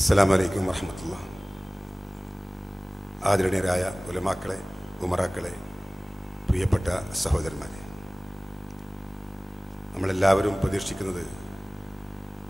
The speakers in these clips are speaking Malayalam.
അസ്സലാം വലൈക്കും വറഹമത്തുള്ള ആദരണീയരായ ഉലമാക്കളെ ഉമറാക്കളെ പ്രിയപ്പെട്ട സഹോദരന്മാരെ. നമ്മളെല്ലാവരും പ്രതീക്ഷിക്കുന്നത്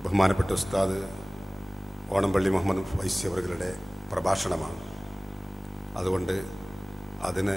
ബഹുമാനപ്പെട്ട ഉസ്താദ് ഓണംപള്ളി മുഹമ്മദ് ഫൈസി പ്രഭാഷണമാണ്. അതുകൊണ്ട് അതിന്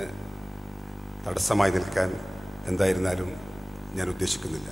തടസ്സമായി നിൽക്കാൻ എന്തായിരുന്നാലും ഞാൻ ഉദ്ദേശിക്കുന്നില്ല.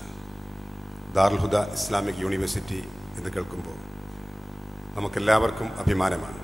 ദാർൽഹുദ ഇസ്ലാമിക് യൂണിവേഴ്സിറ്റി എന്ന് കേൾക്കുമ്പോൾ നമുക്കെല്ലാവർക്കും അഭിമാനമാണ്.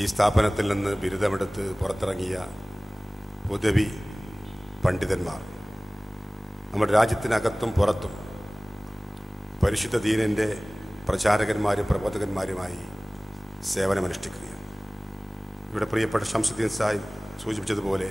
ഈ സ്ഥാപനത്തിൽ നിന്ന് ബിരുദമെടുത്ത് പുറത്തിറങ്ങിയ ഉദവി പണ്ഡിതന്മാർ നമ്മുടെ രാജ്യത്തിനകത്തും പുറത്തും പരിശുദ്ധ ദീനിന്റെ പ്രചാരകന്മാരും പ്രബോധകന്മാരുമായി സേവനമനുഷ്ഠിക്കുകയാണ്. ഇവിടെ പ്രിയപ്പെട്ട ഷംസുദ്ദീൻ സാഹിബ് സൂചിപ്പിച്ചതുപോലെ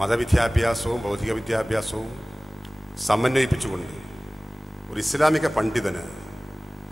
മതവിദ്യാഭ്യാസവും ഭൗതിക വിദ്യാഭ്യാസവും സമന്വയിപ്പിച്ചുകൊണ്ട് ഒരു ഇസ്ലാമിക പണ്ഡിതന്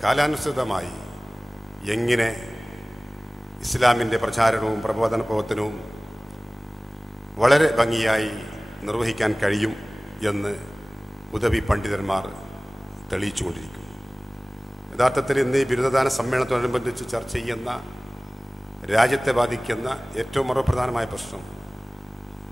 കാലാനുസൃതമായി എങ്ങനെ ഇസ്ലാമിന്റെ പ്രചാരണവും പ്രബോധന പ്രവർത്തനവും വളരെ ഭംഗിയായി നിർവഹിക്കാൻ കഴിയും എന്ന് ഉദവി പണ്ഡിതന്മാർ തെളിയിച്ചുകൊണ്ടിരിക്കുന്നു. യഥാർത്ഥത്തിൽ ഇന്ന് ഈ ബിരുദദാന സമ്മേളനത്തോടനുബന്ധിച്ച് ചർച്ച ചെയ്യുന്ന രാജ്യത്തെ ബാധിക്കുന്ന ഏറ്റവും മറുപ്രധാനമായ പ്രശ്നം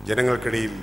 ജനങ്ങൾക്കിടയിൽ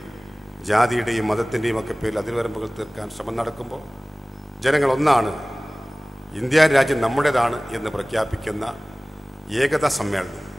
ജാതിയുടെയും മതത്തിന്റെയും ഒക്കെ പേരിൽ അതിർവരമ്പുകൾ തീർക്കാൻ ശ്രമം നടക്കുമ്പോൾ ജനങ്ങൾ ഒന്നാണ് ഇന്ത്യ രാജ്യം നമ്മുടേതാണ് എന്ന് പ്രഖ്യാപിക്കുന്ന ഏകതാ സമ്മേളനം.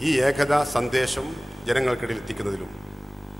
ഈ ഏകതാ സന്ദേശം ജനങ്ങൾക്കിടയിൽ എത്തിക്കുന്നതിലും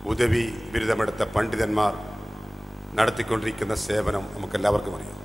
ഉദവി ബിരുദമെടുത്ത പണ്ഡിതന്മാർ നടത്തിക്കൊണ്ടിരിക്കുന്ന സേവനം നമുക്കെല്ലാവർക്കും അറിയാം.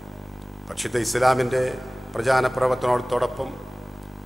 പക്ഷിത ഇസ്ലാമിന്റെ പ്രചാരണ പ്രവർത്തനത്തോടൊപ്പം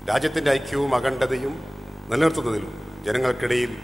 രാജ്യത്തിന്റെ ഐക്യവും അഖണ്ഡതയും നിലനിർത്തുന്നതിലും ജനങ്ങൾക്കിടയിൽ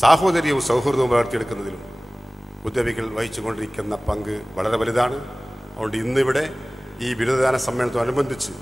സാഹോദര്യവും സൗഹൃദവും വളർത്തിയെടുക്കുന്നതിലും ഉദവികൾ വഹിച്ചുകൊണ്ടിരിക്കുന്ന പങ്ക് വളരെ വലുതാണ്. അതുകൊണ്ട് ഇന്നിവിടെ ഈ ബിരുദദാന സമ്മേളനത്തോടനുബന്ധിച്ച്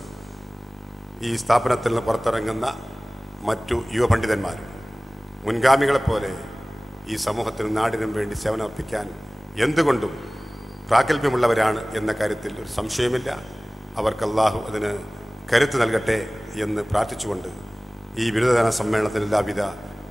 ഈ സ്ഥാപനത്തിൽ നിന്ന് പുറത്തിറങ്ങുന്ന മറ്റു യുവ പണ്ഡിതന്മാരും മുൻഗാമികളെപ്പോലെ ഈ സമൂഹത്തിനും നാടിനും വേണ്ടി സേവനമർപ്പിക്കാൻ എന്തുകൊണ്ടും പ്രാഗൽഭ്യമുള്ളവരാണ് എന്ന കാര്യത്തിൽ ഒരു സംശയമില്ല. അവർക്ക് അള്ളാഹു അതിന് കരുത്ത് നൽകട്ടെ എന്ന് പ്രാർത്ഥിച്ചുകൊണ്ട് ഈ ബിരുദദാന സമ്മേളനത്തിൽ എല്ലാവിധ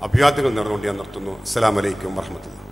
അഭിവാദ്യങ്ങൾ നേർന്നുകൊണ്ട് ഞാൻ നിർത്തുന്നു. അസ്സാം വലൈക്കും വർഹമത്തുള്ള